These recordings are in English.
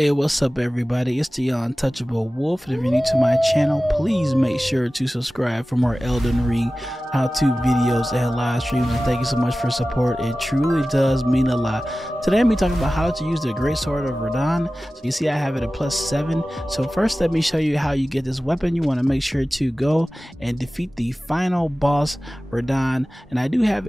Hey, what's up everybody? It's the Untouchable Wolf, and if you're new to my channel, please make sure to subscribe for more Elden Ring how-to videos and live streams, and thank you so much for support. It truly does mean a lot. Today I'm be talking about how to use the Great Sword of Radahn. So you see I have it at plus 7. So first let me show you how you get this weapon. You want to make sure to go and defeat the final boss, Radahn, and I do have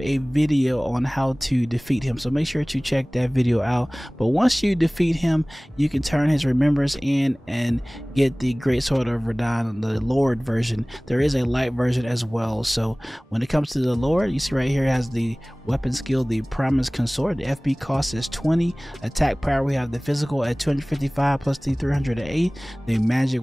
a video on how to defeat him, so make sure to check that video out. But once you defeat him, you can turn his remembrance in and get the Great Sword of Radahn, the Lord version. There is a light version as well. So when it comes to the Lord, you see right here has the weapon skill, the Promise Consort. The FP cost is 20. Attack power, we have the physical at 255 plus the 308. The magic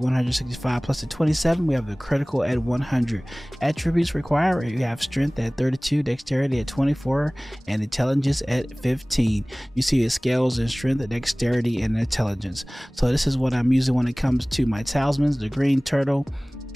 165 plus the 27. We have the critical at 100. Attributes required, you have strength at 32, dexterity at 24, and intelligence at 15. You see it scales in strength, dexterity, and intelligence. So this is what I'm using when it comes to my talismans, the green turtle,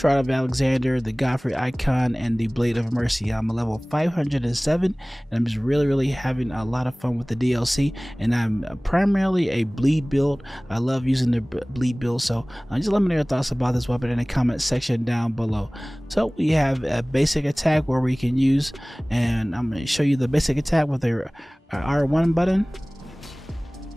Shard of Alexander, the Godfrey Icon, and the Blade of Mercy. I'm a level 507, and I'm just really, really having a lot of fun with the DLC. And I'm primarily a bleed build. I love using the bleed build, so uh, just let me know your thoughts about this weapon in the comment section down below. So we have a basic attack where we can use, and I'm going to show you the basic attack with the R1 button.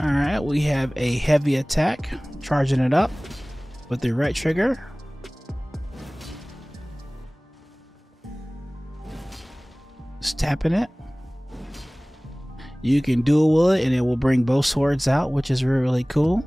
Alright, we have a heavy attack, charging it up with the right trigger. Just tapping it. You can dual it and it will bring both swords out, which is really, really cool.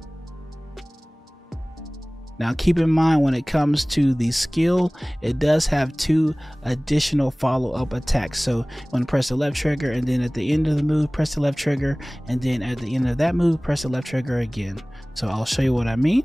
Now keep in mind when it comes to the skill, it does have two additional follow-up attacks. So you want to press the left trigger and then at the end of the move, press the left trigger and then at the end of that move, press the left trigger again. So I'll show you what I mean.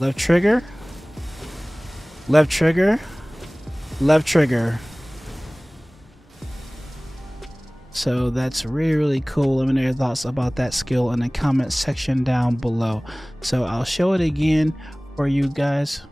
Left trigger, left trigger, left trigger. So that's really, really cool. Let me know your thoughts about that skill in the comment section down below. So I'll show it again for you guys.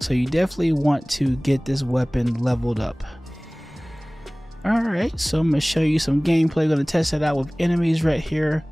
So you definitely want to get this weapon leveled up. Alright, so I'm going to show you some gameplay. going to test it out with enemies right here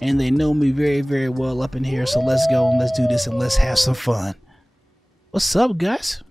and they know me very, very well up in here. So let's go and let's do this and let's have some fun. What's up, guys?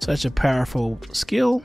Such a powerful skill.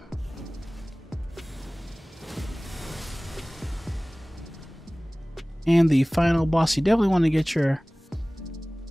And the final boss, you definitely want to get your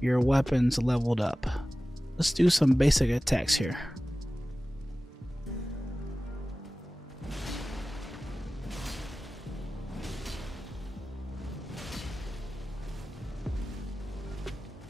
your weapons leveled up. Let's do some basic attacks here.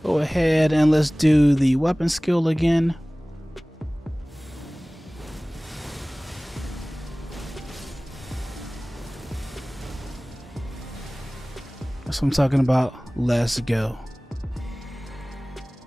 Go ahead and let's do the weapon skill again. I'm talking about. Let's go.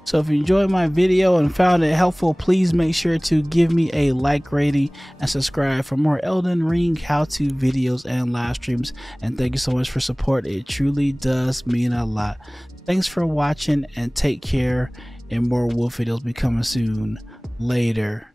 So if you enjoyed my video and found it helpful, please make sure to give me a like rating and subscribe for more Elden Ring how-to videos and live streams. And thank you so much for support. It truly does mean a lot. Thanks for watching and take care. And more wolf videos be coming soon. Later.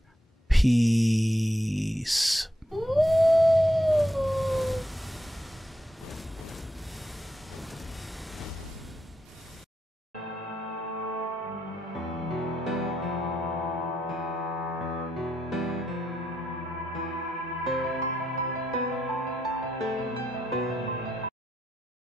Peace.